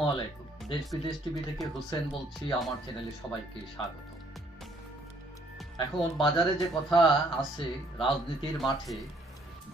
আলাইকুম। দেশ বিদেশ টিভি থেকে হোসেন বলছি, আমার চ্যানেলে সবাইকে স্বাগত। এখন বাজারে যে কথা আছে রাজনীতির মাঠে,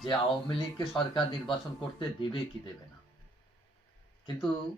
যে আওয়ামী লীগকে সরকার নির্বাচন করতে কি দেবে না? কিন্তু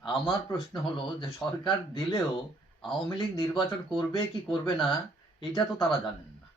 আমার প্রশ্ন হলো যে, সরকার দিলেও আওয়ামী লীগ নির্বাচন করবে কি করবে না, এটা তো তারা জানেন না।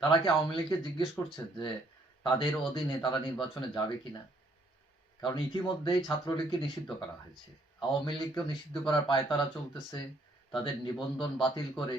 তারা কি আওয়ামী লীগকে জিজ্ঞেস করছে যে, তাদের অধীনে তারা নির্বাচনে যাবে কিনা? কারণ ইতিমধ্যেই ছাত্রলীগকে নিষিদ্ধ করা হয়েছে। আওয়ামী লীগকেও নিষিদ্ধ করার পায়তারা চলতেছে, তাদের নিবন্ধন বাতিল করে,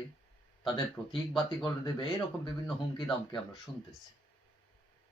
তাদের প্রতীক বাতিল করে দেবে, এরকম বিভিন্ন হুমকি দামকে আমরা শুনতেছি।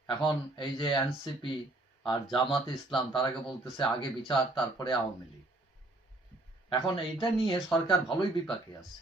এখন এই যে এনসিপি আর জামাত ইসলাম তারাকে বলতেছে আগে বিচার, তারপরে আওয়ামী লীগ। এখন এইটা নিয়ে সরকার ভালোই বিপাকে আছে।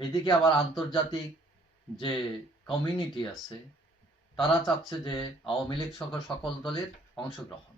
এদিকে আবার আন্তর্জাতিক যে কমিউনিটি আছে, তারা চাচ্ছে যে আওয়ামী লীগ সকল সকল দলের অংশগ্রহণ।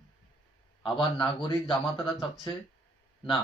আবার নাগরিক জামাতারা চাচ্ছে, না,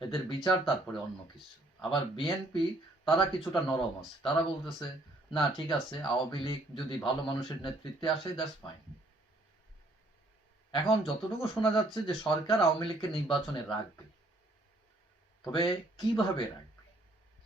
এদের বিচার তারপরে অন্য কিছু। আবার বিএনপি তারা কিছুটা নরম আছে। তারা বলতেছে, না, ঠিক আছে, আওয়ামী লীগ যদি ভালো মানুষের নেতৃত্বে আসে দ্যাটস ফাইন এখন যতটুকু শোনা যাচ্ছে যে সরকার আওয়ামী লীগকে নির্বাচনে রাখবে। তবে কীভাবে রাখবে?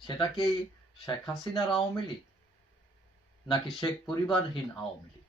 সেটা কি শেখ হাসিনার আওয়ামী লীগ, নাকি শেখ পরিবারহীন আওয়ামী লীগ?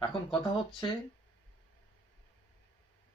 এখন কথা হচ্ছে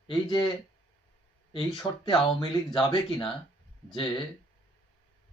এই যে, এই শর্তে আওয়ামী লীগ যাবে কিনা, যে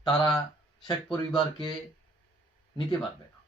তারা শেখ পরিবারকে নিতে পারবে না।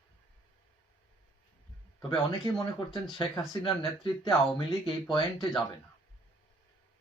তবে অনেকেই মনে করছেন শেখ হাসিনার নেতৃত্বে আওয়ামী লীগ এই পয়েন্টে যাবে না।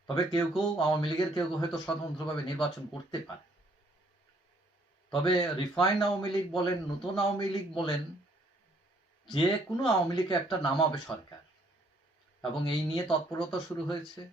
তবে কেউ কেউ, আওয়ামী লীগের কেউ কেউ হয়তো স্বতন্ত্রভাবে নির্বাচন করতে পারে। তবে রিফাইন আওয়ামী লীগ বলেন, নতুন আওয়ামী লীগ বলেন, যে কোনো আওয়ামী লীগকে একটা নামাবে সরকার। এবং এই নিয়ে তৎপরতা শুরু হয়েছে।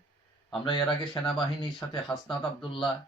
আমরা এর আগে সেনাবাহিনীর সাথে হাসনাত আবদুল্লাহ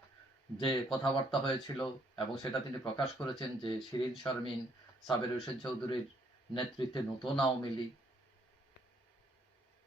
যে কথাবার্তা হয়েছিল এবং সেটা তিনি প্রকাশ করেছেন যে শিরিন শারমিন, সাবের হোসেন চৌধুরীর নেতৃত্বে নতুন আওয়ামী লীগ।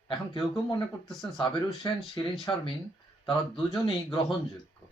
এখন কেউ কেউ মনে করতেছেন সাবের হোসেন, শিরিন শারমিন, তারা দুজনেই গ্রহণযোগ্য।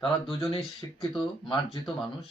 তারা দুজনেই শিক্ষিত, মার্জিত মানুষ।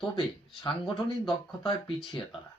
তবে সাংগঠনিক দক্ষতায় পিছিয়ে তারা।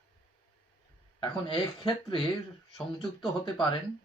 এখন এই ক্ষেত্রে সংযুক্ত হতে পারেন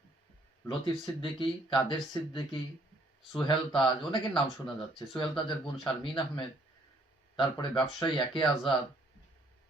লতিফ সিদ্দিকী, কাদের সিদ্দিকী, সুহেল তাজ, অনেকের নাম শোনা যাচ্ছে। সুহেল তাজের বোন শারমিন আহমেদ, তারপরে ব্যবসায়ী একে আজাদ,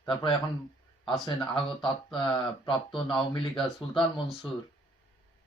তারপরে এখন আছেন তাত- আওয়ামী লীগার সুলতান মনসুর,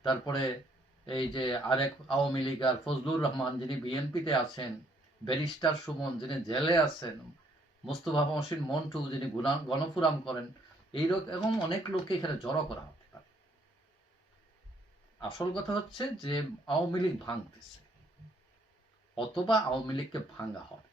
তারপরে এই যে আরেক আওয়ামী লীগার ফজলুর রহমান যিনি বিএনপিতে আছেন, ব্যারিস্টার সুমন যিনি জেলে আছেন, মোস্তফা মহসিন মন্টু যিনি গুনা- গণফুরাম করেন এইরকম অনেক লোককে এখানে জড়ো করা হতে পারে। আসল কথা হচ্ছে যে, আওয়ামী লীগ ভাঙতেছে, অথবা আওয়ামী লীগকে ভাঙা হবে।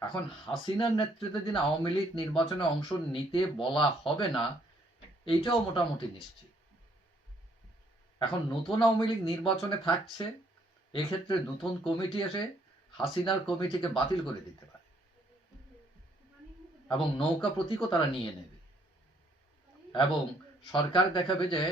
এখন হাসিনার নেতৃত্বে দিন আওয়ামী লীগ নির্বাচনে অংশ নিতে বলা হবে না, এইটাও মোটামুটি নিশ্চিত। এখন নতুন আওয়ামী লীগ নির্বাচনে থাকছে, এক্ষেত্রে নতুন কমিটি এসে হাসিনার কমিটিকে বাতিল করে দিতে পারে। এবং নৌকা প্রতীকও তারা নিয়ে নেবে। এবং সরকার দেখাবে যে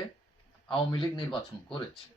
আওয়ামী লীগ নির্বাচন করেছে।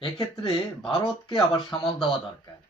এক্ষেত্রে ভারতকে আবার সামাল দেওয়া দরকার।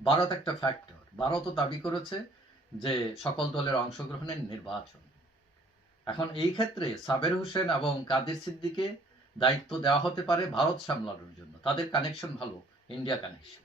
ভারত একটা ফ্যাক্টর ভারতও দাবি করেছে যে সকল দলের অংশগ্রহণের নির্বাচন। এখন এই ক্ষেত্রে সাবের হোসেন এবং কাদের সিদ্দিকে দায়িত্ব দেওয়া হতে পারে ভারত সামলানোর জন্য। তাদের কানেকশন ভালো ইন্ডিয়া কানেকশন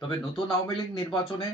তবে নতুন আওয়ামী লীগ নির্বাচনে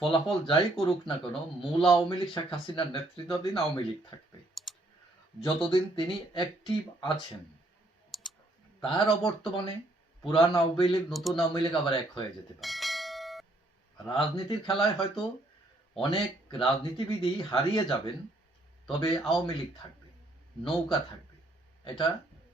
ফলাফল যাই করুক না কেন, মূল আওয়ামী লীগ, শেখ হাসিনার নেতৃত্বাধীন আওয়ামী লীগ থাকবে। যতদিন তিনি অ্যাক্টিভ আছেন, তার অবর্তমানে পুরান আওয়ামী লীগ, নতুন আওয়ামী লীগ আবার এক হয়ে যেতে পারে। রাজনীতির খেলায় হয়তো অনেক রাজনীতিবিদই হারিয়ে যাবেন, তবে আওয়ামী লীগ থাকবে, নৌকা থাকবে, এটা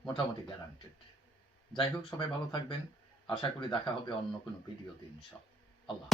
মোটামুটি গ্যারান্টেড যাই হোক, সবাই ভালো থাকবেন। আশা করি দেখা হবে অন্য কোনো ভিডিওতে ইনশাআল্লাহ। আল্লাহ।